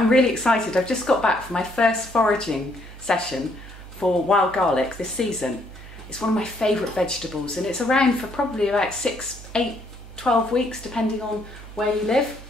I'm really excited. I've just got back from my first foraging session for wild garlic this season. It's one of my favourite vegetables and it's around for probably about six, eight, 12 weeks depending on where you live.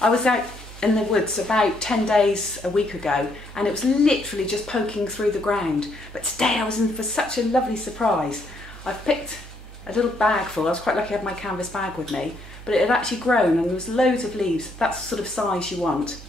I was out in the woods about 10 days a week ago and it was literally just poking through the ground. But today I was in for such a lovely surprise. I've picked a little bag full. I was quite lucky to have my canvas bag with me, but it had actually grown and there was loads of leaves. That's the sort of size you want.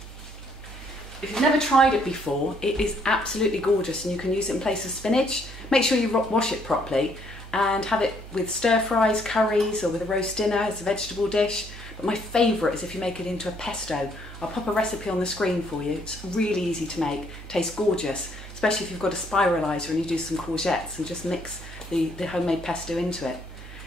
If you've never tried it before, it is absolutely gorgeous and you can use it in place of spinach. Make sure you wash it properly and have it with stir fries, curries or with a roast dinner as a vegetable dish. But my favourite is if you make it into a pesto. I'll pop a recipe on the screen for you. It's really easy to make, tastes gorgeous, especially if you've got a spiralizer and you do some courgettes and just mix the, the homemade pesto into it.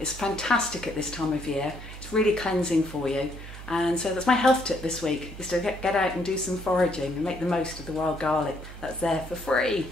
It's fantastic at this time of year. It's really cleansing for you. And so that's my health tip this week, is to get, get out and do some foraging and make the most of the wild garlic that's there for free.